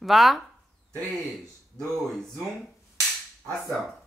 Vá. 3, 2, 1, ação!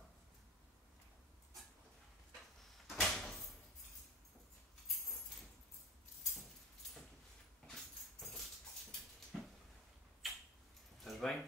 Estás bem?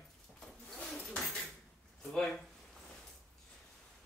Estou bem.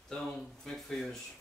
Então, como é que foi hoje?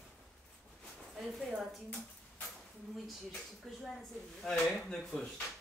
Olha, foi ótimo. Foi muito giro. Estive com a Joana, sabia? Ah é? Onde é que foste?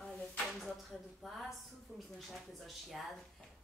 Olha, fomos ao Terreiro do Passo, fomos lanchar depois ao Chiado.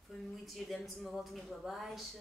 Foi muito giro, demos uma voltinha pela Baixa.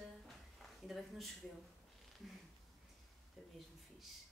Ainda bem que não choveu. Foi mesmo fixe.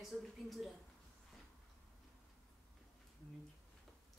É sobre pintura. Bonito.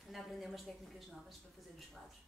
Ando a aprender umas técnicas novas para fazer os quadros.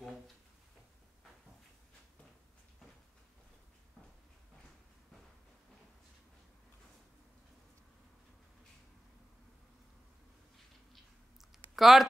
Bom. Corta.